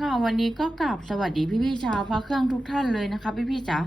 ค่ะวันนี้ก็กลับสวัสดีพี่พี่ชาวพระเครื่องทุกท่านเลยนะคะ พี่พี่จ๋า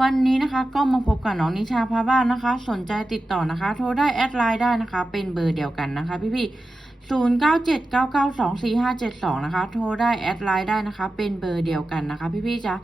วันนี้นะคะก็มาพบกับน้องนิชาพระบ้านนะคะ สนใจติดต่อนะคะ โทรได้แอดไลน์ได้นะคะ เป็นเบอร์เดียวกันนะคะ พี่พี่ 0979924572 นะคะ โทรได้แอดไลน์ได้นะคะ เป็นเบอร์เดียวกันนะคะ พี่ๆจ้ะ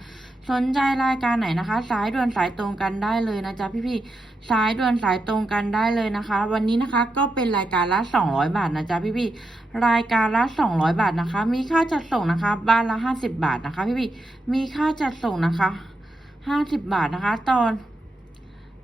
สนใจรายการไหนนะคะ สายด่วนสายตรงกันได้เลยนะจ๊ะพี่ๆสายด่วนสายตรงกันได้เลยนะคะ วันนี้นะคะก็เป็นรายการละ 200 บาทนะจ๊ะพี่ๆรายการละ 200 บาทนะคะ มีค่าจัดส่งนะคะ บ้านละ 50 บาทนะคะ พี่ๆมีค่าจัดส่งนะคะ 50 บาทนะคะ ตอน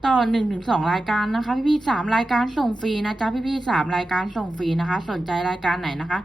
ต่อหนึ่งถึงสองรายการนะคะ พี่พี่สามรายการส่งฟรีนะจ๊ะพี่พี่สามรายการส่งฟรีนะคะ สนใจรายการไหนนะคะ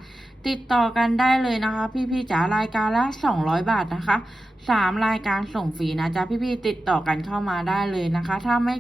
ติดต่อกันได้เลยนะคะ พี่พี่จ๋ารายการละ200 บาทนะคะสามรายการส่งฟรีนะจ๊ะพี่พี่ติดต่อกันเข้ามาได้เลยนะคะ ถ้าไม่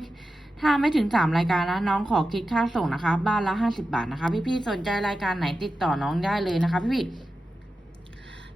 ถ้าไม่ถึงสามรายการนะน้องขอคิดค่าส่งนะคะ บ้านละห้าสิบาทนะคะ พี่ๆสนใจรายการไหนติดต่อน้องได้เลยนะคะ พี่ๆ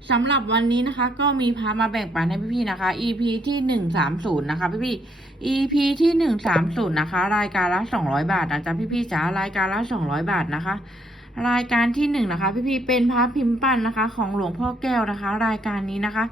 สำหรับวันนี้นะคะ ก็มีพามาแบ่งปันให้พี่ๆนะคะ EP ที่หนึ่งสามศูนย์นะคะพี่ๆ EP ที่หนึ่งสามศูนย์นะคะ รายการละสองร้อยบาทนะจ๊ะพี่ๆจ๋ารายการละสองร้อยบาทนะคะ รายการที่หนึ่งนะคะ พี่ๆเป็นพระพิมพ์ปั้นนะคะ ของหลวงพ่อแก้วนะคะ รายการนี้นะคะ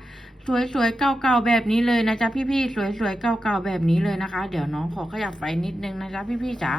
สวยๆเก่าๆแบบนี้เลยนะจ๊ะพี่ๆสวยๆเก่าๆแบบนี้เลยนะคะ เดี๋ยวน้องขอขยับไฟนิดนึงนะจ๊ะพี่ๆจ๋า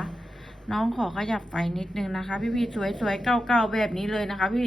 น้องขอขยับไฟนิดนึงนะคะ พี่ๆสวยๆเก่าๆแบบนี้เลยนะคะ พี่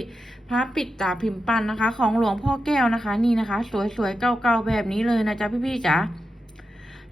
พระปิดตาพิมพ์ปันนะคะ ของหลวงพ่อแก้วนะคะ นี่นะคะ สวยๆเก่าๆแบบนี้เลยนะจ๊ะพี่ๆจ๋า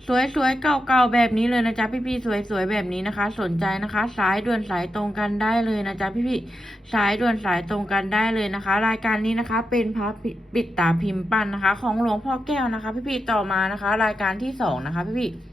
สวยๆเก่าๆแบบนี้เลยนะจ๊ะพี่ๆสวยๆแบบนี้นะคะ สนใจนะคะ สายด่วนสายตรงกันได้เลยนะจ๊ะพี่ๆสายด่วนสายตรงกันได้เลยนะคะ รายการนี้นะคะ เป็นพระปิดตาพิมพ์ปั้นนะคะ ของหลวงพ่อแก้วนะคะ พี่ๆต่อมานะคะ รายการที่สองนะคะ พี่ๆ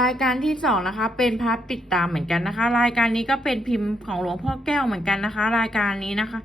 รายการที่สองนะคะ เป็นพระปิดตาเหมือนกันนะคะ รายการนี้ก็เป็นพิมพ์ของหลวงพ่อแก้วเหมือนกันนะคะ รายการนี้นะคะ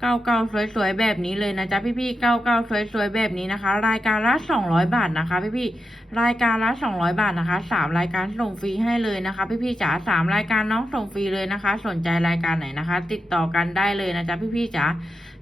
เก่าๆสวยๆแบบนี้เลยนะจ๊ะพี่ๆเก่าๆสวยๆแบบนี้นะคะ รายการละสองร้อยบาทนะคะ พี่ๆรายการละสองร้อยบาทนะคะสามรายการส่งฟรีให้เลยนะคะ พี่ๆจ๋าสามรายการน้องส่งฟรีเลยนะคะ สนใจรายการไหนนะคะ ติดต่อกันได้เลยนะจ๊ะพี่ๆจ๋า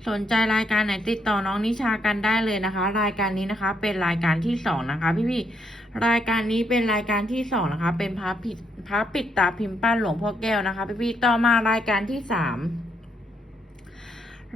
สนใจรายการไหนติดต่อน้องนิชากันได้เลยนะคะ รายการนี้นะคะ เป็นรายการที่สองนะคะ พี่ๆ รายการนี้เป็นรายการที่สองนะคะ เป็นพระปิดพระปิดตาพิมพ์ปั้นหลวงพ่อแก้วนะคะ พี่ๆต่อมารายการที่สาม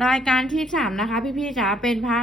รายการที่สามนะคะ พี่ๆจ๋าเป็นพระ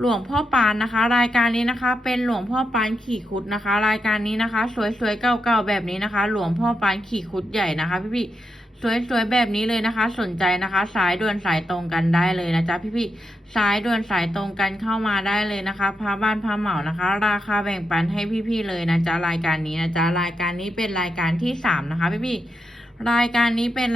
หลวงพ่อปานนะคะ รายการนี้นะคะ เป็นหลวงพ่อปานขี่คุดนะคะ รายการนี้นะคะ สวยๆเก่าๆแบบนี้นะคะ หลวงพ่อปานขี่คุดใหญ่นะคะ พี่ๆ สวยๆแบบนี้เลยนะคะ สนใจนะคะ สายด่วนสายตรงกันได้เลยนะจ๊ะพี่ๆสายด่วนสายตรงกันเข้ามาได้เลยนะคะพาบ้านพาเหมานะคะ ราคาแบ่งปันให้พี่ๆเลยนะจ๊ะรายการนี้นะจ๊ะรายการนี้เป็นรายการที่สามนะคะพี่ๆรายการนี้เป็น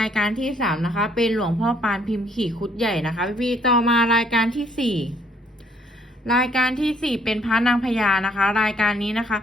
รายการที่สามนะคะ เป็นหลวงพ่อปานพิมพ์ขี่คุดใหญ่นะคะพี่ๆต่อมารายการที่สี่รายการที่สี่เป็นพระนางพญานะคะ รายการนี้นะคะ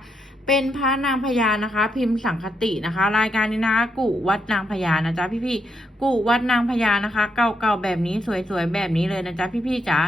เป็นพระนางพญานะคะ พิมพ์สังคตินะคะ รายการนี้นะคะกุวัดนางพญานะจ๊ะพี่ๆกุวัดนางพญานะคะ เก่าๆแบบนี้สวยๆแบบนี้เลยนะจ๊ะพี่ๆจ๋า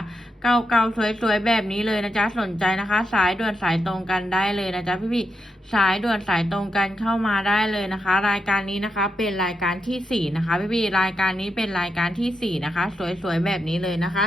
เก่าๆสวยๆแบบนี้เลยนะจ๊ะสนใจนะคะ สายด่วนสายตรงกันได้เลยนะจ๊ะพี่ๆสายด่วนสายตรงกันเข้ามาได้เลยนะคะ รายการนี้นะคะ เป็นรายการที่สี่นะคะพี่ๆรายการนี้เป็นรายการที่สี่นะคะ สวยๆแบบนี้เลยนะคะ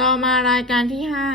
ต่อมารายการที่ห้า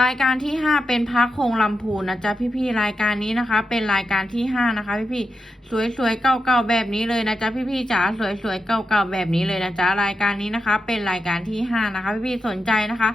รายการที่ห้าเป็นพักคงลำพูนนะจ๊ะพี่ๆรายการนี้นะคะ เป็นรายการที่ห้านะคะ พี่ๆสวยๆเก่าๆแบบนี้เลยนะจ๊ะพี่ๆจ๋าสวยๆเก่าๆแบบนี้เลยนะจ๊ะรายการนี้นะคะ เป็นรายการที่ห้านะคะ พี่ๆสนใจนะคะ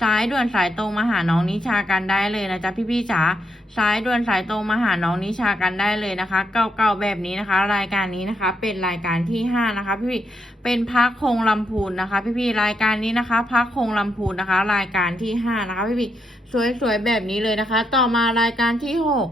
สายด่วนสายตรงมาหาน้องนิชากันได้เลยนะจ๊ะพี่ๆจ๋าสายด่วนสายตรงมาหาน้องนิชากันได้เลยนะคะ เก่าๆแบบนี้นะคะ รายการนี้นะคะ เป็นรายการที่ห้านะคะพี่ๆเป็นพักคงลำพูนนะคะ พี่ๆรายการนี้นะคะพักคงลำพูนนะคะ รายการที่ห้านะคะพี่ๆสวยๆแบบนี้เลยนะคะ ต่อมารายการที่หก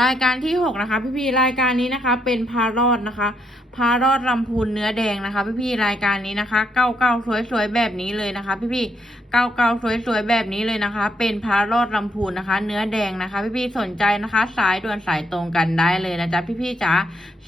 รายการที่หกนะคะ พี่ๆรายการนี้นะคะเป็นพารอดนะคะพารอดลำพูนเนื้อแดงนะคะ พี่ๆรายการนี้นะคะเก้าเก้าสวยๆแบบนี้เลยนะคะ พี่ๆเก้าเก้าสวยๆแบบนี้เลยนะคะ เป็นพารอดลำพูนนะคะ เนื้อแดงนะคะ พี่ๆสนใจนะคะ สายด่วนสายตรงกันได้เลยนะจ๊ะพี่ๆจ๋า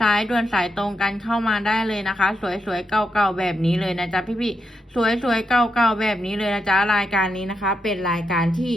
สายด่วนสายตรงกันเข้ามาได้เลยนะคะ สวยๆเก่าๆแบบนี้เลยนะจ๊ะพี่ๆสวยๆเก่าๆแบบนี้เลยนะจ๊ะรายการนี้นะคะ เป็นรายการที่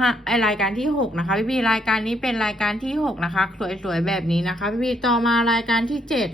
ฮะไอรายการที่หกนะคะพี่พี่รายการนี้เป็นรายการที่หกนะคะ สวยๆแบบนี้นะคะพี่พี่ต่อมารายการที่เจ็ด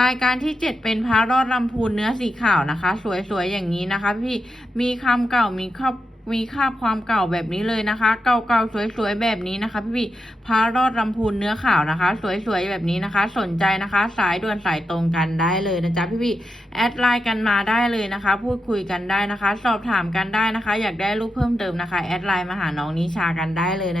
รายการที่เจ็ดเป็นพระรอดลำพูนเนื้อสีขาวนะคะ สวยๆอย่างนี้นะคะ พี่มีคำเก่ามีครอบ มีคาบความเก่าแบบนี้เลยนะคะ เก่าๆสวยๆแบบนี้นะคะ พี่ๆพารอดลำพูนเนื้อขาวนะคะ สวยๆแบบนี้นะคะ สนใจนะคะ สายด่วนสายตรงกันได้เลยนะจ๊ะพี่ๆแอดไลน์กันมาได้เลยนะคะ พูดคุยกันได้นะคะ สอบถามกันได้นะคะ อยากได้รูปเพิ่มเติมนะคะแอดไลน์มาหาน้องนิชากันได้เลยน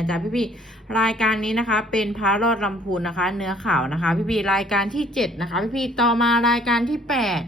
ะจ๊ะพี่ๆรายการนี้นะคะ เป็นพารอดลำพูนนะคะ เนื้อขาวนะคะ พี่ๆรายการที่เจ็ดนะคะ พี่ๆต่อมารายการที่แปด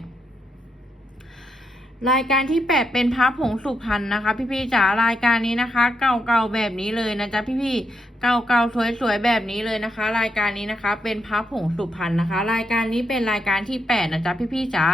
รายการที่แปดเป็นพระผงสุพรรณนะคะ พี่ๆจ๋ารายการนี้นะคะ เก่าๆแบบนี้เลยนะจ๊ะพี่ๆเก่าๆสวยๆแบบนี้เลยนะคะ รายการนี้นะคะ เป็นพระผงสุพรรณนะคะ รายการนี้เป็นรายการที่แปดนะจ๊ะพี่ๆจ๋า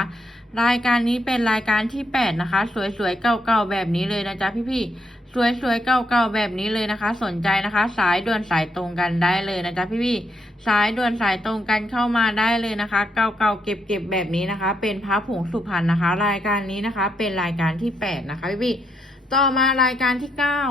รายการนี้เป็นรายการที่แปดนะคะ สวยๆเก่าๆแบบนี้เลยนะจ๊ะพี่ๆ สวยๆเก่าๆแบบนี้เลยนะคะ สนใจนะคะ สายด่วนสายตรงกันได้เลยนะจ๊ะพี่ๆสายด่วนสายตรงกันเข้ามาได้เลยนะคะ เก่าๆเก็บๆแบบนี้นะคะ เป็นพระผงสุพรรณนะคะ รายการนี้นะคะ เป็นรายการที่แปดนะคะพี่ๆต่อมารายการที่เก้า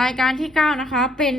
รายการที่เก้านะคะ เป็น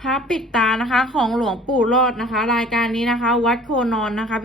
พระปิดตานะคะของหลวงปู่รอดนะคะ รายการนี้นะคะ วัดโคนอนนะคะ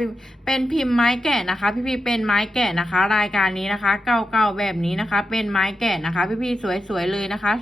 เป็นพิมพ์ไม้แกะนะคะ พี่ๆเป็นไม้แกะนะคะ รายการนี้นะคะ เก่าๆแบบนี้นะคะ เป็นไม้แกะนะคะ พี่ๆสวยๆเลยนะคะ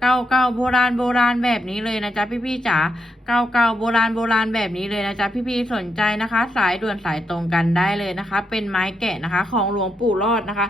เก่าเก่าโบราณโบราณแบบนี้เลยนะจ๊ะพี่พี่ๆจ๋าเก่าเก่าโบราณโบราณแบบนี้เลยนะจ๊ะพี่พี่ๆสนใจนะคะ สายด่วนสายตรงกันได้เลยนะคะ เป็นไม้แกะนะคะ ของหลวงปู่รอดนะคะ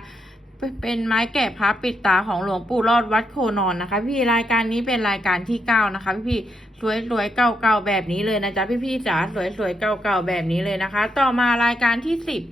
เป็นไม้แกะพระปิดตาของหลวงปู่รอดวัดโคนอนนะคะ พี่รายการนี้เป็นรายการที่เก้านะคะ พี่พี่สวยสวยๆเก่าๆแบบนี้เลยนะจ๊ะพี่พี่ๆจ๋าสวยสวยๆเก่าเก่าๆแบบนี้เลยนะคะ ต่อมารายการที่สิบ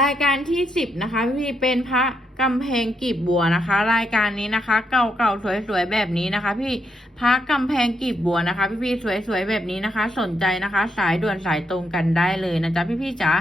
รายการที่สิบนะคะ พี่เป็นพระกำแพงกีบบัวนะคะ รายการนี้นะคะ เก่าๆสวยๆแบบนี้นะคะ พี่พระกำแพงกีบบัวนะคะ พี่ๆสวยๆแบบนี้นะคะ สนใจนะคะ สายด่วนสายตรงกันได้เลยนะจ๊ะพี่ๆจ๋า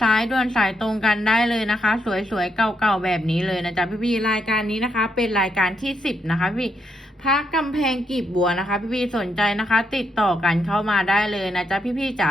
สายด่วนสายตรงกันได้เลยนะคะ สวยๆเก่าๆแบบนี้เลยนะจ๊ะพี่ๆรายการนี้นะคะ เป็นรายการที่สิบนะคะพี่พระกำแพงกีบบัวนะคะ พี่ๆสนใจนะคะ ติดต่อกันเข้ามาได้เลยนะจ๊ะพี่ๆจ๋า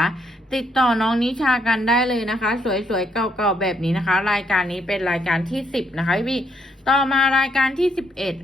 ติดต่อน้องนิชากันได้เลยนะคะ สวยๆเก่าๆแบบนี้นะคะ รายการนี้เป็นรายการที่สิบนะคะพี่ๆต่อมารายการที่สิบเอ็ด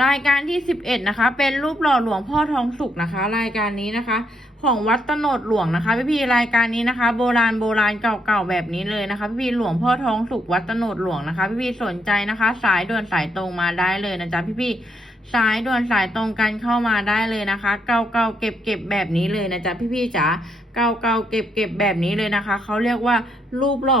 รายการที่สิบเอ็ดนะคะ เป็นรูปหล่อหลวงพ่อทองสุกนะคะ รายการนี้นะคะ ของวัดตโนดหลวงนะคะพี่ๆรายการนี้นะคะ โบราณโบราณเก่าๆแบบนี้เลยนะคะพี่ๆหลวงพ่อทองสุกวัดตโนดหลวงนะคะพี่ๆสนใจนะคะ สายด่วนสายตรงมาได้เลยนะจ๊ะพี่ๆสายด่วนสายตรงกันเข้ามาได้เลยนะคะ เก่าๆเก็บเก็บๆแบบนี้เลยนะจ๊ะพี่ๆจ๋าเก่าๆเก็บเก็บๆแบบนี้เลยนะคะเขาเรียกว่ารูปหล่อ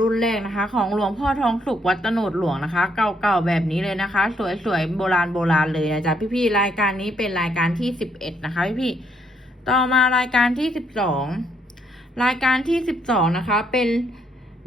รุ่นแรกนะคะ ของหลวงพ่อทองสุกวัดตโนดหลวงนะคะ เก่าๆแบบนี้เลยนะคะ สวยๆโบราณโบราณเลยนะจ๊ะพี่ๆรายการนี้เป็นรายการที่สิบเอ็ดนะคะพี่ๆ ต่อมารายการที่สิบสองรายการที่สิบสองนะคะเป็น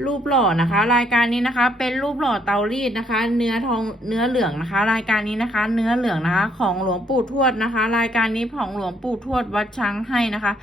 รูปหล่อนะคะ รายการนี้นะคะ เป็นรูปหล่อเตารีดนะคะ เนื้อทองเนื้อเหลืองนะคะ รายการนี้นะคะ เนื้อเหลืองนะคะ ของหลวงปู่ทวดนะคะ รายการนี้ของหลวงปู่ทวดวัดช้างให้นะคะ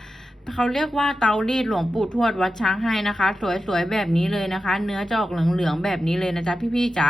เขาเรียกว่าเตารีดหลวงปู่ทวดวัดช้างให้นะคะ สวยๆแบบนี้เลยนะคะ เนื้อจะออกเหลืองๆแบบนี้เลยนะจ๊ะพี่ๆจ๋า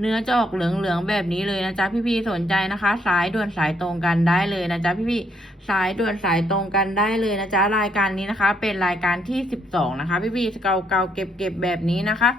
เนื้อจะออกเหลืองๆแบบนี้เลยนะจ๊ะพี่ๆสนใจนะคะ สายด่วนสายตรงกันได้เลยนะจ๊ะพี่ๆสายด่วนสายตรงกันได้เลยนะจ๊ะรายการนี้นะคะ เป็นรายการที่สิบสองนะคะ พี่ๆเก่าเก่าๆเก็บเก็บๆแบบนี้นะคะ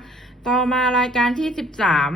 ต่อมารายการที่สิบสาม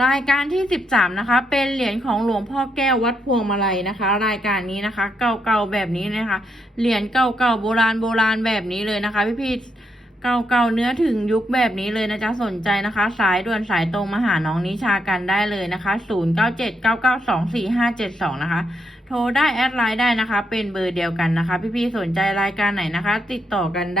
รายการที่สิบสามนะคะ เป็นเหรียญของหลวงพ่อแก้ววัดพวงมาลัยนะคะ รายการนี้นะคะ เก่าๆแบบนี้นะคะ เหรียญเก่าๆโบราณโบราณแบบนี้เลยนะคะ พี่ๆ เก่าๆเนื้อถึงยุคแบบนี้เลยนะจ๊ะสนใจนะคะ สายด่วนสายตรงมาหาน้องนิชากันได้เลยนะคะ 0 9 7 9 9 2 4 5 7 2 นะคะ โทรได้แอดไลน์ได้นะคะ เป็นเบอร์เดียวกันนะคะ พี่ๆสนใจรายการไหนนะคะ ติดต่อกันไ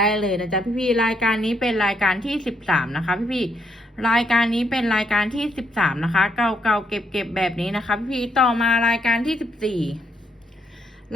ด้เลยนะจ๊ะพี่ๆรายการนี้เป็นรายการที่ 13 นะคะ พี่ๆรายการนี้เป็นรายการที่ 13 นะคะ เก่าๆเก็บๆแบบนี้นะคะ พี่ๆต่อมารายการที่ 14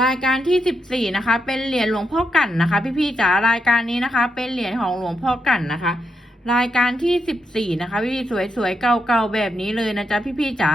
รายการที่สิบสี่นะคะ เป็นเหรียญหลวงพ่อกั่นนะคะ พี่ๆจ๋ารายการนี้นะคะ เป็นเหรียญของหลวงพ่อกั่นนะคะ รายการที่สิบสี่นะคะพี่ๆสวยๆเก่าๆแบบนี้เลยนะจ๊ะพี่ๆจ๋า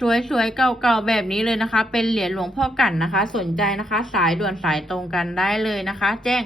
สวยๆเก่าๆแบบนี้เลยนะคะ เป็นเหรียญหลวงพ่อกั่นนะคะ สนใจนะคะ สายด่วนสายตรงกันได้เลยนะคะ แจ้ง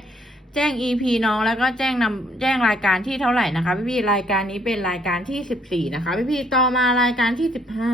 แจ้ง EP น้องแล้วก็แจ้งนำแจ้งรายการที่เท่าไหร่นะคะ พี่ๆรายการนี้เป็นรายการที่สิบสี่นะคะ พี่ๆต่อมารายการที่สิบห้า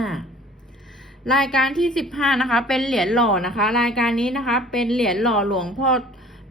รายการที่สิบห้านะคะ เป็นเหรียญหล่อนะคะ รายการนี้นะคะ เป็นเหรียญหล่อหลวงพ่อ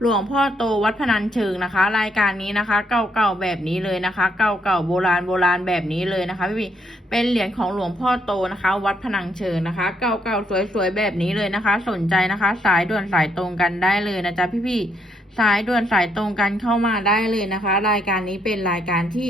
หลวงพ่อโตวัดพนัญเชิงนะคะ รายการนี้นะคะ เก่าๆแบบนี้เลยนะคะ เก่าๆโบราณโบราณแบบนี้เลยนะคะพี่ๆเป็นเหรียญของหลวงพ่อโตนะคะ วัดพนัญเชิงนะคะ เก่าๆสวยๆแบบนี้เลยนะคะ สนใจนะคะ สายด่วนสายตรงกันได้เลยนะจ๊ะพี่ๆสายด่วนสายตรงกันเข้ามาได้เลยนะคะ รายการนี้เป็นรายการที่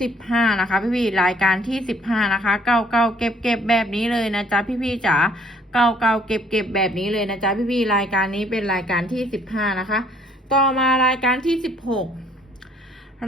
สิบห้านะคะ พี่พี่รายการที่สิบห้านะคะเก้าเก้าเก็บเก็บแบบนี้เลยนะจ๊ะพี่พี่จ๋าเก้าเก้าเก็บเก็บแบบนี้เลยนะจ๊ะพี่พี่รายการนี้เป็นรายการที่สิบห้านะคะ ต่อมารายการที่สิบหก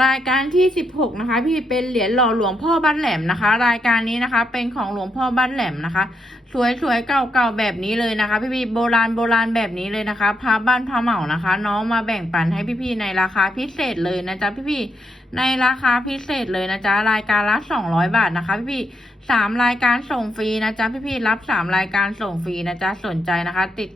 รายการที่16นะคะ พี่เป็นเหรียญหล่อหลวงพ่อบ้านแหลมนะคะ รายการนี้นะคะ เป็นของหลวงพ่อบ้านแหลมนะคะ สวยๆเก่าๆแบบนี้เลยนะคะ พี่ๆโบราณโบราณแบบนี้เลยนะคะพาบ้านพาเหมานะคะ น้องมาแบ่งปันให้พี่ๆในราคาพิเศษเลยนะจ๊ะพี่ๆในราคาพิเศษเลยนะจ๊ะรายการละ200บาทนะคะ พี่ๆสามรายการส่งฟรีนะจ๊ะพี่ๆรับสามรายการส่งฟรีนะจ๊ะสนใจนะคะ ติด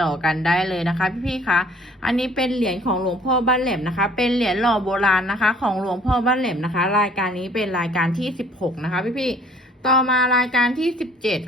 ต่อกันได้เลยนะคะ พี่ๆคะอันนี้เป็นเหรียญของหลวงพ่อบ้านแหลมนะคะ เป็นเหรียญหล่อโบราณนะคะ ของหลวงพ่อบ้านแหลมนะคะ รายการนี้เป็นรายการที่สิบหกนะคะ พี่ๆต่อมารายการที่สิบเจ็ด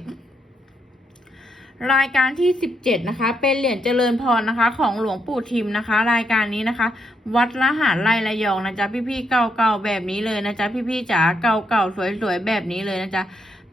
รายการที่สิบเจ็ดนะคะ เป็นเหรียญเจริญพรนะคะ ของหลวงปู่ทิมนะคะ รายการนี้นะคะ วัดละหารไร่ระยองนะจ๊ะพี่ๆเก่าๆแบบนี้เลยนะจ๊ะพี่ๆจ๋าเก่าๆสวยๆแบบนี้เลยนะจ๊ะ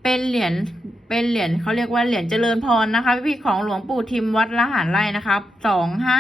เป็นเหรียญเป็นเหรียญเขาเรียกว่าเหรียญเจริญพรนะคะ พี่ๆของหลวงปู่ทิมวัดละหารไร่นะคะสองห้า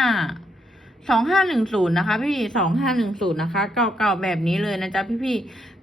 สองห้าหนึ่งศูนย์นะคะ พี่สองห้าหนึ่งศูนย์นะคะ เก่าๆแบบนี้เลยนะจ๊ะพี่พี่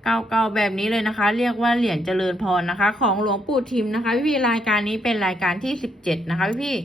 เก่าๆแบบนี้เลยนะคะ เรียกว่าเหรียญเจริญพรนะคะ ของหลวงปู่ทิมนะคะ พี่พี่รายการนี้เป็นรายการที่สิบเจ็ดนะคะพี่พี่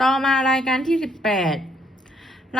ต่อมารายการที่สิบแปด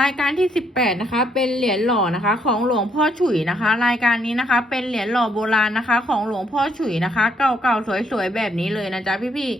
รายการที่สิบแปดนะคะ เป็นเหรียญหล่อนะคะ ของหลวงพ่อฉุยนะคะ รายการนี้นะคะ เป็นเหรียญหล่อโบราณนะคะ ของหลวงพ่อฉุยนะคะ เก่าๆสวยๆแบบนี้เลยนะจ๊ะพี่พี่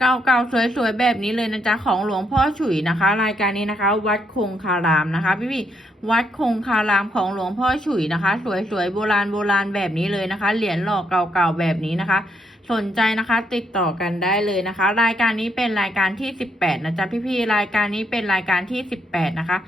เก่าๆสวยๆแบบนี้เลยนะจ๊ะของหลวงพ่อฉุยนะคะ รายการนี้นะคะ วัดคงคารามนะคะ พี่พี่วัดคงคารามของหลวงพ่อฉุยนะคะ สวยๆโบราณโบราณแบบนี้เลยนะคะ เหรียญหล่อเก่าๆแบบนี้นะคะ สนใจนะคะ ติดต่อกันได้เลยนะคะ รายการนี้เป็นรายการที่สิบแปดนะจ๊ะพี่ๆรายการนี้เป็นรายการที่สิบแปดนะคะ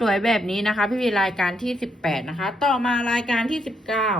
สวยๆแบบนี้นะคะ พี่ๆรายการที่สิบแปดนะคะ ต่อมารายการที่สิบเก้า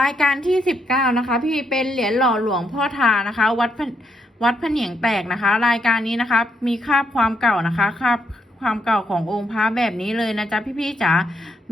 รายการที่สิบเก้านะคะ พี่เป็นเหรียญหล่อหลวงพ่อทานะคะ วัดวัดพะเนียงแตกนะคะ รายการนี้นะคะมีคาบความเก่านะคะคาบความเก่าขององค์พระแบบนี้เลยนะจ๊ะพี่ๆจ๋า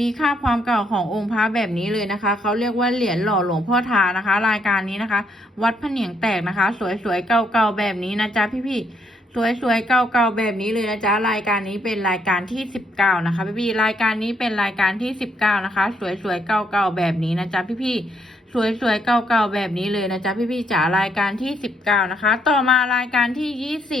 มีคราบความเก่าขององค์พระแบบนี้เลยนะคะ เขาเรียกว่าเหรียญหล่อหลวงพ่อทานะคะ รายการนี้นะคะ วัดพะเนียงแตกนะคะ สวยๆเก่าๆแบบนี้นะจ๊ะพี่ๆ สวยๆเก่าๆแบบนี้เลยนะจ๊ะรายการนี้เป็นรายการที่สิบเก้านะคะพี่ๆรายการนี้เป็นรายการที่สิบเก้านะคะ สวยๆเก่าๆแบบนี้นะจ๊ะพี่ๆสวยๆเก่าๆแบบนี้เลยนะจ๊ะพี่ๆจ๋ารายการที่สิบเก้านะคะ ต่อมารายการที่ยี่สิ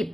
บ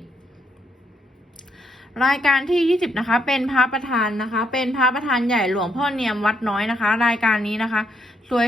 รายการที่ยี่สิบนะคะ เป็นพระประธานนะคะ เป็นพระประธานใหญ่หลวงพ่อเนียมวัดน้อยนะคะ รายการนี้นะคะ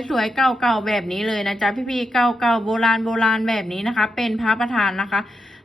สวยๆเก่าๆแบบนี้เลยนะจ๊ะพี่ๆเก่าๆโบราณโบราณแบบนี้นะคะ เป็นพระประธานนะคะ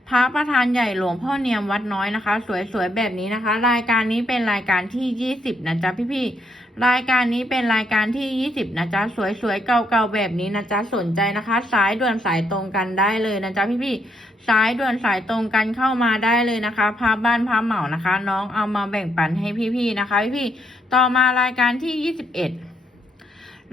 พระประธานใหญ่หลวงพ่อเนียมวัดน้อยนะคะ สวยๆแบบนี้นะคะ รายการนี้เป็นรายการที่ยี่สิบนะจ๊ะพี่ๆรายการนี้เป็นรายการที่ยี่สิบนะจ๊ะสวยๆเก่าๆแบบนี้นะจ๊ะสนใจนะคะ สายด่วนสายตรงกันได้เลยนะจ๊ะพี่ๆสายด่วนสายตรงกันเข้ามาได้เลยนะคะพาบ้านพาเหมานะคะ น้องเอามาแบ่งปันให้พี่ๆนะคะพี่ๆต่อมารายการที่ยี่สิบเอ็ด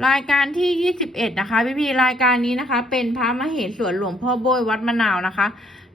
รายการที่ 21 นะคะ พี่ๆรายการนี้นะคะ เป็นพระมเหสวนหลวงพ่อโบยวัดมะนาวนะคะ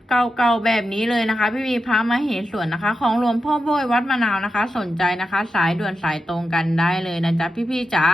เก่าๆแบบนี้เลยนะคะ พี่ๆพระมเหสวนนะคะ ของหลวงพ่อโบยวัดมะนาวนะคะ สนใจนะคะ สายด่วนสายตรงกันได้เลยนะจ๊ะพี่ๆจ๋า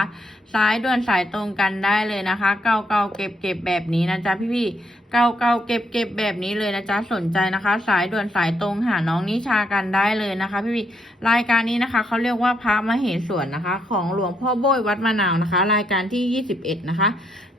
สายด่วนสายตรงกันได้เลยนะคะ เก่าๆเก็บๆแบบนี้นะจ๊ะพี่ๆ เก่าๆเก็บๆแบบนี้เลยนะจ๊ะสนใจนะคะ สายด่วนสายตรงหาน้องนิชากันได้เลยนะคะ พี่ๆรายการนี้นะคะเขาเรียกว่าพระมเหสวนนะคะ ของหลวงพ่อโบยวัดมะนาวนะคะ รายการที่ 21 นะคะ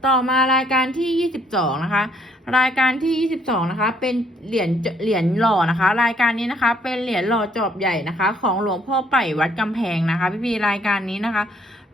ต่อมารายการที่ 22 นะคะ รายการที่ 22 นะคะ เป็นเหรียญเหรียญหล่อนะคะ รายการนี้นะคะ เป็นเหรียญหล่อจอบใหญ่นะคะ ของหลวงพ่อไป่วัดกำแพงนะคะ พี่ๆรายการนี้นะคะ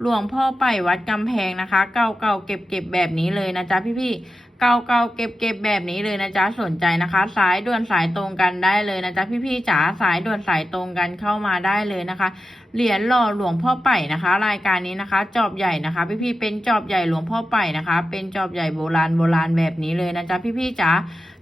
หลวงพ่อไป่วัดกำแพงนะคะ เก่าๆเก็บๆแบบนี้เลยนะจ๊ะพี่ๆ เก่าๆเก็บๆแบบนี้เลยนะจ๊ะสนใจนะคะ สายด่วนสายตรงกันได้เลยนะจ๊ะพี่ๆจ๋าสายด่วนสายตรงกันเข้ามาได้เลยนะคะ เหรียญหล่อหลวงพ่อไป่นะคะ รายการนี้นะคะ จอบใหญ่นะคะ พี่ๆเป็นจอบใหญ่หลวงพ่อไป่นะคะ เป็นจอบใหญ่โบราณโบราณแบบนี้เลยนะจ๊ะพี่ๆจ๋า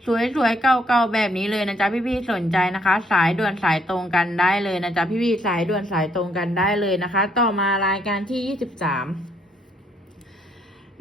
สวยๆเก่าๆแบบนี้เลยนะจ๊ะพี่ๆสนใจนะคะ สายด่วนสายตรงกันได้เลยนะจ๊ะพี่ๆสายด่วนสายตรงกันได้เลยนะคะ ต่อมารายการที่ยี่สิบสาม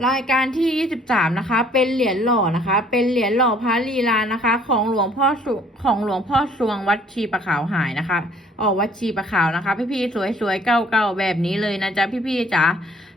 รายการที่ 23 นะคะ เป็นเหรียญหล่อนะคะ เป็นเหรียญหล่อพระลีลานะคะ ของหลวงพ่อสุของหลวงพ่อสวงวัดชีประขาวหายนะคะ ออกวัดชีประขาวนะคะ พี่ๆสวยๆเก่าๆแบบนี้เลยนะจ๊ะพี่ๆจ๋า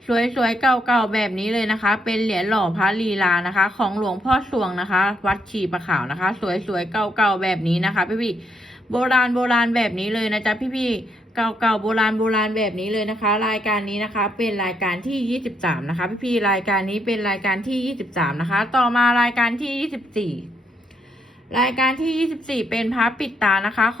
สวยๆเก่าๆแบบนี้เลยนะคะ เป็นเหรียญหล่อพระลีลานะคะ ของหลวงพ่อสวงนะคะ วัดชีประขาวนะคะ สวยๆเก่าๆแบบนี้นะคะ พี่ๆโบราณโบราณแบบนี้เลยนะจ๊ะพี่ๆ เก่าๆโบราณโบราณแบบนี้เลยนะคะ รายการนี้นะคะเป็นรายการที่ 23 นะคะ พี่ๆรายการนี้เป็นรายการที่ 23 นะคะ ต่อมารายการที่ 24 รายการที่ 24 เป็นพระปิดตานะคะ ข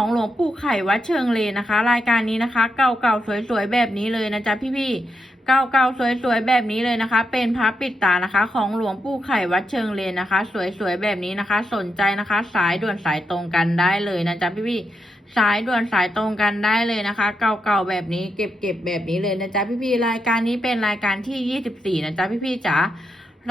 องหลวงปู่ไข่วัดเชิงเลนะคะ รายการนี้นะคะ เก่าๆสวยๆแบบนี้เลยนะจ๊ะพี่ๆเก่าๆสวยๆแบบนี้เลยนะคะ เป็นพระปิดตานะคะ ของหลวงปู่ไข่วัดเชิงเลนะคะ สวยๆแบบนี้นะคะ สนใจนะคะ สายด่วนสายตรงกันได้เลยนะจ๊ะพี่ๆ สายด่วนสายตรงกันได้เลยนะคะ เก่าๆแบบนี้เก็บเก็บแบบนี้เลยนะจ๊ะพี่ๆรายการนี้เป็นรายการที่ 24 นะจ๊ะพี่ๆจ๋า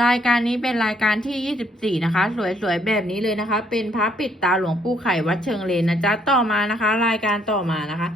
รายการนี้เป็นรายการที่ 24 นะคะ สวยๆแบบนี้เลยนะคะ เป็นพระปิดตาหลวงปู่ไข่วัดเชิงเลนนะจ๊ะต่อมานะคะ รายการต่อมานะคะ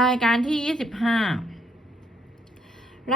รายการที่ 25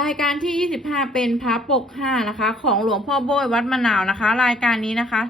รายการที่ 25 เป็นพระปก 5 นะคะ ของหลวงพ่อโบยวัดมะนาวนะคะ รายการนี้นะคะ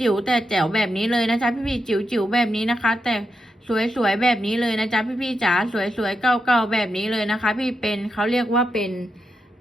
จิ๋วแต่แจ๋วแบบนี้เลยนะจ๊ะพี่ๆจิ๋วจิ๋วแบบนี้นะคะ แต่สวยๆแบบนี้เลยนะจ๊ะพี่ๆจ๋าสวยๆเก่าๆแบบนี้เลยนะคะ พี่เป็นเขาเรียกว่าเป็น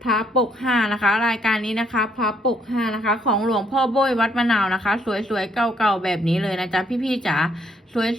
พระปกห้านะคะ รายการนี้นะคะพระปกห้านะคะ ของหลวงพ่อโบยวัดมะนาวนะคะ สวยๆเก่าๆแบบนี้เลยนะจ๊ะพี่ๆจ๋า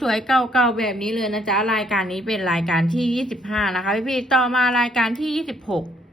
สวยๆเก่าๆแบบนี้เลยนะจ๊ะรายการนี้เป็นรายการที่25นะคะ พี่ๆต่อมารายการที่26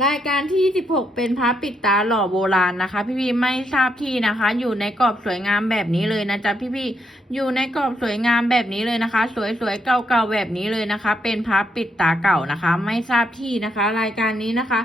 รายการที่ 16 เป็นพระปิดตาหล่อโบราณนะคะ พี่พี่ไม่ทราบที่นะคะ อยู่ในกรอบสวยงามแบบนี้เลยนะจ๊ะพี่พี่อยู่ในกรอบสวยงามแบบนี้เลยนะคะ สวยๆเก่าๆแบบนี้เลยนะคะ เป็นพระปิดตาเก่านะคะ ไม่ทราบที่นะคะ รายการนี้นะคะ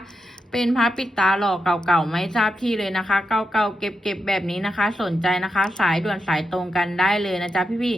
เป็นพระปิดตาหล่อเก่าๆไม่ทราบที่เลยนะคะ เก่าๆเก็บๆแบบนี้นะคะ สนใจนะคะ สายด่วนสายตรงกันได้เลยนะจ๊ะพี่พี่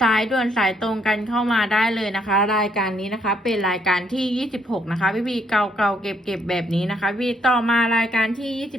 สายด่วนสายตรงกันเข้ามาได้เลยนะคะ รายการนี้นะคะ เป็นรายการที่ 26 นะคะพี่พี่ๆเก่าๆเก็บแบบนี้นะคะพี่ต่อมารายการที่ 27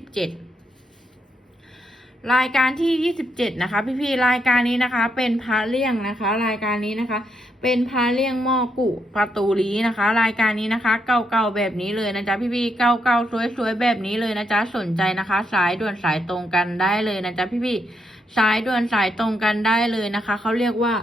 รายการที่ 27 นะคะ พี่พี่ๆรายการนี้นะคะ เป็นพระเลี่ยงนะคะ รายการนี้นะคะ เป็นพระเลี่ยงหม้อกุประตูลีนะคะ รายการนี้นะคะ เก่าๆแบบนี้เลยนะจ๊ะพี่พี่ๆเก่าๆสวยๆแบบนี้เลยนะจ๊ะสนใจนะคะ สายด่วนสายตรงกันได้เลยนะจ๊ะพี่พี่ๆ สายด่วนสายตรงกันได้เลยนะคะ เขาเรียกว่า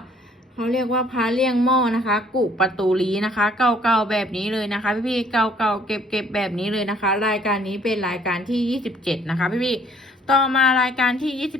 เขาเรียกว่าพระเลี่ยงหม้อนะคะ กุประตูลีนะคะ เก่าๆแบบนี้เลยนะคะ พี่ๆเก่าๆเก็บๆแบบนี้เลยนะคะ รายการนี้เป็นรายการที่27นะคะพี่ๆต่อมารายการที่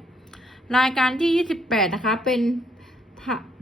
28รายการที่28นะคะเป็น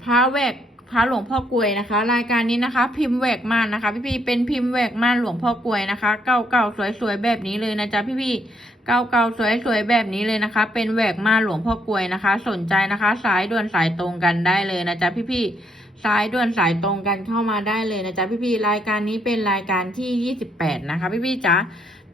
พระแหวกพระหลวงพ่อกลวยนะคะ รายการนี้นะคะ พิมพ์แหวกม่านนะคะ พี่ๆเป็นพิมพ์แหวกม่านหลวงพ่อกลวยนะคะ เก่าๆสวยๆแบบนี้เลยนะจ๊ะพี่ๆ เก่าๆสวยๆแบบนี้เลยนะคะ เป็นแหวกมาหลวงพ่อกลวยนะคะ สนใจนะคะ สายด่วนสายตรงกันได้เลยนะจ๊ะพี่ๆสายด่วนสายตรงกันเข้ามาได้เลยนะจ๊ะพี่ๆรายการนี้เป็นรายการที่ 28 นะคะ พี่ๆจ๋า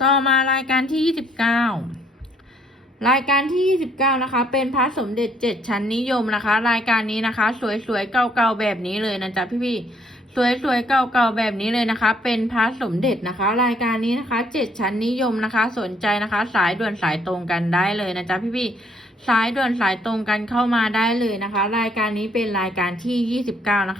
ต่อมารายการที่ 29รายการที่ 29 นะคะ เป็นพระสมเด็จ 7 ชั้นนิยมนะคะ รายการนี้นะคะ สวยๆ เก่าๆ แบบนี้เลยนะจ๊ะพี่ๆ สวยๆเก่าๆแบบนี้เลยนะคะ เป็นพระสมเด็จนะคะ รายการนี้นะคะเจ็ดชั้นนิยมนะคะ สนใจนะคะ สายด่วนสายตรงกันได้เลยนะจ๊ะพี่ๆสายด่วนสายตรงกันเข้ามาได้เลยนะคะ รายการนี้เป็นรายการที่ 29 นะ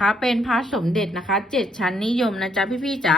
คะ เป็นพระสมเด็จนะคะเจ็ดชั้นนิยมนะจ๊ะพี่ๆจ๋า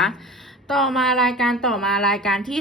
ต่อมารายการต่อมารายการที่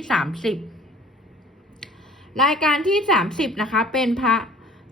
30 รายการที่ 30 นะคะ เป็นพระ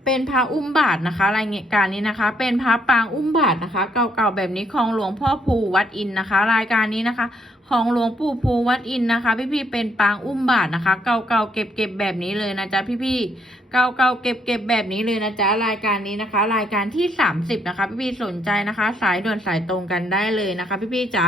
เป็นพระอุ้มบาทนะคะ รายการนี้นะคะ เป็นพระปางอุ้มบาทนะคะ เก่าๆแบบนี้ของหลวงพ่อภูวัดอินนะคะ รายการนี้นะคะ ของหลวงปู่ภูวัดอินนะคะ พี่ๆเป็นปางอุ้มบาทนะคะ เก่าๆเก็บๆแบบนี้เลยนะจ๊ะพี่ๆเก่าๆเก็บๆแบบนี้เลยนะจ๊ะรายการนี้นะคะ รายการที่ 30 นะคะ พี่ๆสนใจนะคะ สายด่วนสายตรงกันได้เลยนะคะ พี่ๆจ๋า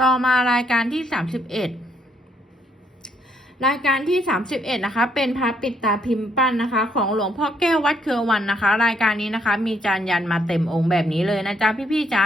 ต่อมารายการที่ 31 รายการที่ 31 นะคะ เป็นพระปิดตาพิมพ์ปั้นนะคะ ของหลวงพ่อแก้ววัดเครือวันนะคะ รายการนี้นะคะ มีจานยันมาเต็มองค์แบบนี้เลยนะจ๊ะพี่ๆจ๋า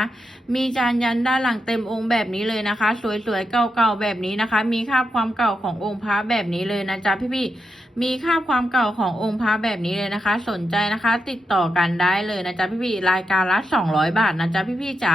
มีจานยันด้านหลังเต็มองค์แบบนี้เลยนะคะ สวยๆเก่าๆแบบนี้นะคะ มีคาบความเก่าขององค์พระแบบนี้เลยนะจ๊ะพี่ๆมีคาบความเก่าขององค์พระแบบนี้เลยนะคะ สนใจนะคะ ติดต่อกันได้เลยนะจ๊ะพี่ๆรายการละ 200 บาทนะจ๊ะพี่ๆจ๋า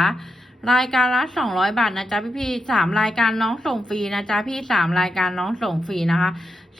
รายการละ200บาทนะจ๊ะพี่พี่สามรายการน้องส่งฟรีนะจ๊ะพี่สามรายการน้องส่งฟรีนะคะ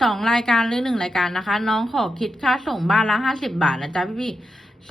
สองรายการหรือหนึ่งรายการนะคะ น้องขอคิดค่าส่งบ้านละห้าสิบบาทนะจ๊ะพี่พี่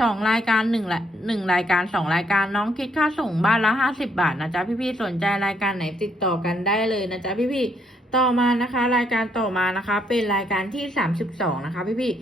สองรายการหนึ่งละหนึ่งรายการสองรายการน้องคิดค่าส่งบ้านละห้าสิบบาทนะจ๊ะพี่พี่สนใจรายการไหนติดต่อกันได้เลยนะจ๊ะพี่พี่ ต่อมานะคะรายการต่อมานะคะ เป็นรายการที่ 32 นะคะพี่พี่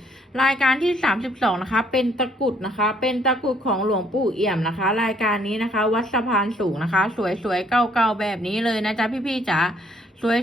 รายการที่ 32 นะคะ เป็นตะกุดนะคะ เป็นตะกุดของหลวงปู่เอี่ยมนะคะ รายการนี้นะคะ วัดสะพานสูงนะคะ สวยๆเก่าๆแบบนี้เลยนะจ๊ะพี่พี่จ๋า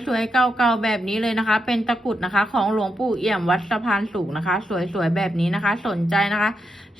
สวยๆเก่าๆแบบนี้เลยนะคะ เป็นตะกุดนะคะ ของหลวงปู่เอี่ยมวัดสะพานสูงนะคะ สวยๆแบบนี้นะคะ สนใจนะคะ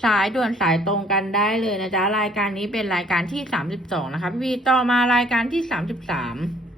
สายด่วนสายตรงกันได้เลยนะจ๊ะรายการนี้เป็นรายการที่ 32 นะคะ พี่พี่ต่อมารายการที่ 33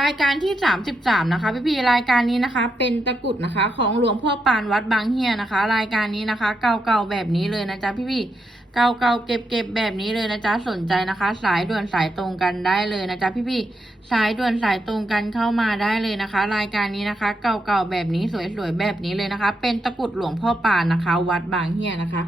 รายการที่ 33 นะคะพี่พี่รายการนี้นะคะ เป็นตะกุดนะคะ ของหลวงพ่อปานวัดบางเฮียนะคะ รายการนี้นะคะ เก่าๆแบบนี้เลยนะจ๊ะพี่พี่ๆเก่าๆเก็บๆแบบนี้เลยนะจ๊ะสนใจนะคะ สายด่วนสายตรงกันได้เลยนะจ๊ะพี่พี่สายด่วนสายตรงกันเข้ามาได้เลยนะคะ รายการนี้นะคะ เก่าๆแบบนี้สวยๆแบบนี้เลยนะคะ เป็นตะกุดหลวงพ่อปานนะคะ วัดบางเฮียนะคะ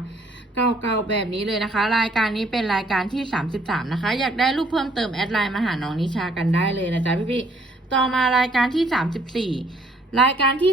เก่าๆแบบนี้เลยนะคะ รายการนี้เป็นรายการที่ 33 นะคะ อยากได้รูปเพิ่มเติมแอดไลน์มาหาน้องนิชากันได้เลยนะจ๊ะพี่ๆต่อมารายการที่ 34รายการที่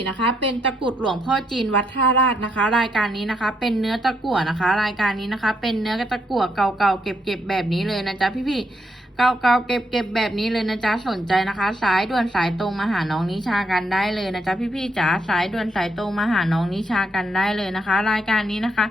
34 นะคะ เป็นตะกรุดหลวงพ่อจีนวัดท่าราชนะคะ รายการนี้นะคะ เป็นเนื้อตะกั่วนะคะ รายการนี้นะคะ เป็นเนื้อตะกั่วเก่าๆเก็บๆแบบนี้เลยนะจ๊ะพี่ๆ เก่าๆเก็บๆแบบนี้เลยนะจ๊ะสนใจนะคะ สายด่วนสายตรงมาหาน้องนิชากันได้เลยนะจ๊ะพี่ๆจ๋าสายด่วนสายตรงมาหาน้องนิชากันได้เลยนะคะ รายการนี้นะคะ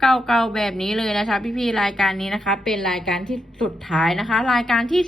เก่าๆแบบนี้เลยนะคะ พี่ๆรายการนี้นะคะ เป็นรายการที่สุดท้ายนะคะ รายการที่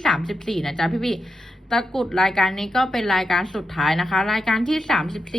34นะจ๊ะพี่ๆตะกุดรายการนี้ก็เป็นรายการสุดท้ายนะคะ รายการที่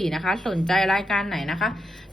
34นะคะ สนใจรายการไหนนะคะ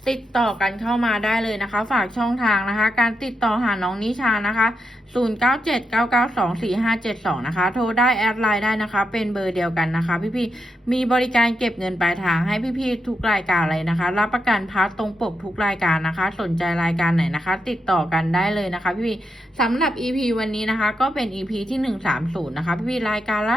ติดต่อกันเข้ามาได้เลยนะคะ ฝากช่องทางนะคะ การติดต่อหาน้องนิชานะคะ 0979924572 นะคะ โทรได้แอดไลน์ได้นะคะ เป็นเบอร์เดียวกันนะคะ พี่ๆมีบริการเก็บเงินปลายทางให้พี่ๆทุกรายการเลยนะคะ รับประกันพาร์ทตรงปกทุกรายการนะคะ สนใจรายการไหนนะคะ ติดต่อกันได้เลยนะคะ พี่ๆสำหรับ EP วันนี้นะคะ ก็เป็น EP ที่ 130 นะคะ พี่ๆรายการละ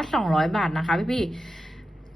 200 บาทนะคะ พี่ๆ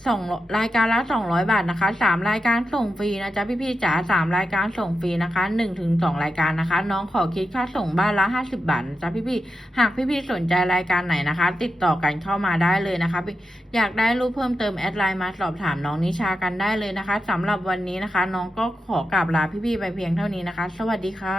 สองรายการละสองร้อยบาทนะคะสามรายการส่งฟรีนะจ๊ะพี่ๆจ๋าสามรายการส่งฟรีนะคะหนึ่งถึงสองรายการนะคะ น้องขอคิดค่าส่งบ้านละห้าสิบบาทนะจ๊ะพี่ๆหากพี่ๆสนใจรายการไหนนะคะ ติดต่อกันเข้ามาได้เลยนะคะพี่อยากได้รูปเพิ่มเติมแอดไลน์มาสอบถามน้องนิชากันได้เลยนะคะสำหรับวันนี้นะคะ น้องก็ขอกราบลาพี่ๆไปเพียงเท่านี้นะคะ สวัสดีค่ะ